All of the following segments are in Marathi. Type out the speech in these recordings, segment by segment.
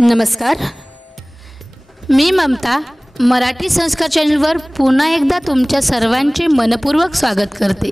नमस्कार. मी ममता मराठी संस्कार चॅनलवर पुन्हा एकदा तुमच्या सर्वांचे मनपूर्वक स्वागत करते.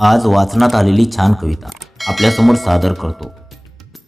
आज वाचनात आलेली छान कविता आपल्यासमोर सादर करतो.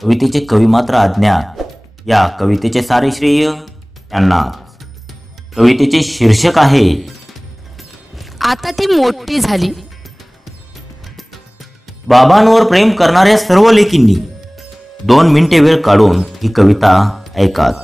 कवितेचे कवी मात्र अज्ञात या कवितेचे सारे श्रेय त्यांना कवितेचे शीर्षक आहे आता ती मोठी झाली. बाबांवर प्रेम करणाऱ्या सर्व लेकींनी दोन मिनिटे वेळ काढून ही कविता ऐकात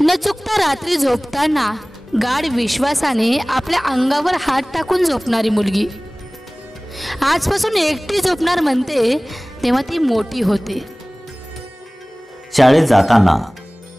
न चुकता रात्री झोपताना गाढ विश्वासाने आपल्या अंगावर हात टाकून झोपणारी मुलगी. आजपासून एकटी झोपणार म्हणते तेव्हा ती मोठी होते. शाळेत जाताना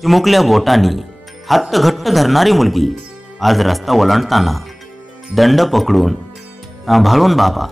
चिमुकल्या बोटांनी हात घट्ट धरणारी मुलगी आज रस्ता ओलांडताना दंड पकडून सांभाळून बाबा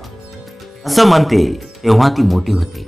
असं म्हणते तेव्हा ती मोठी होते.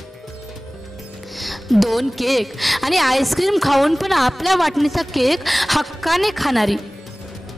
दोन केक आणि आईस्क्रीम खाऊन पण आपल्या वाटणीचा केक हक्काने खाणारी.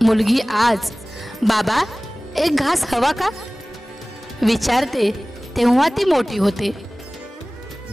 मुलगी आज बाबा एक घास हवा का? विचारते तेव्हा ती मोठी होते.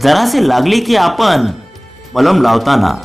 जरासे लागले की आपण मलम लावताना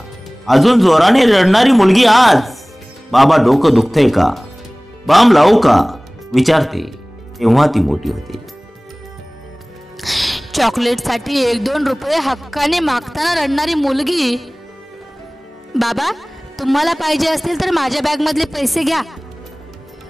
अजून जोराने रडणारी मुलगी आज बाबा डोकं दुखतंय का? बाम लावू का? विचारते तेव्हा ती मोठी होते. चॉकलेटसाठी एक दोन रुपये हक्काने मागताना रडणारी मुलगी. बाबा तुम्हाला पाहिजे असतील तर माझ्या बॅगमधले पैसे घ्या.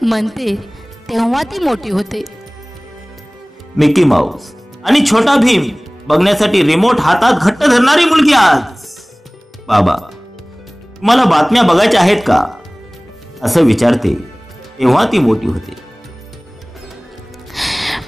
म्हणते. तेव्हा ती मोठी होते. मिकी माऊस आणि छोटा भीम बघण्यासाठी रिमोट हातात घट्ट धरणारी मुलगी आज. बाबा तुम्हाला बातम्या बघायच्या आहेत का? असं विचारते. तेव्हा ती मोठी होते.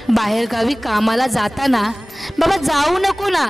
बाहेरगावी कामाला जाताना बाबा जाऊ नको ना.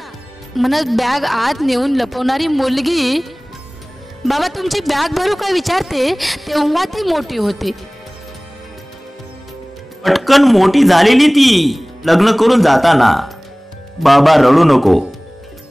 म्हणत बॅग आत नेऊन लपवणारी मुलगी बाबा तुमची बॅग भरू का? विचारते. तेव्हा ती मोठी होते. पटकन मोठी झालेली ती लग्न करून जाताना. बाबा रडू नको.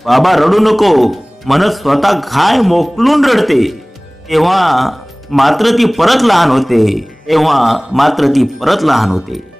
बाबा रडू नको. म्हणत स्वतः घाय मोकलून रडते. तेव्हा मात्र ती परत लहान होते. तेव्हा मात्र ती परत लहान होते.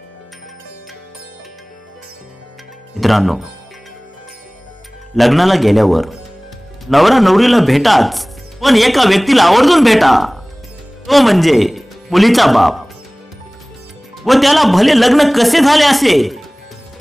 मित्रांनो लग्नाला गेल्यावर नवरा नवरीला भेटाच पण एका व्यक्तीला आवर्जून भेटा. तो म्हणजे मुलीचा बाप. व त्याला भले लग्न कसे झाले असेल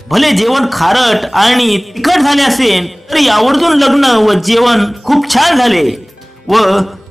भले जेवण खारट आणि तिखट झाले असेल तरी आवर्जून लग्न व जेवण खूप छान झाले व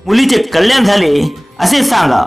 मुलीचे कल्याण झाले असे सांगा.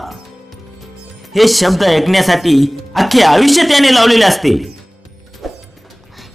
हे शब्द ऐकण्यासाठी अख्खे आयुष्य त्याने लावलेले असते.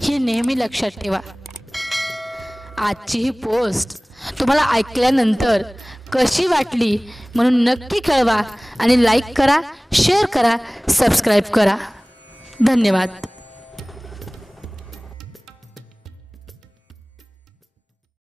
हे नेहमी लक्षात ठेवा. आजची ही पोस्ट तुम्हाला ऐकल्यानंतर कशी वाटली म्हणून नक्की कळवा आणि लाईक करा शेअर करा सबस्क्राईब करा. धन्यवाद.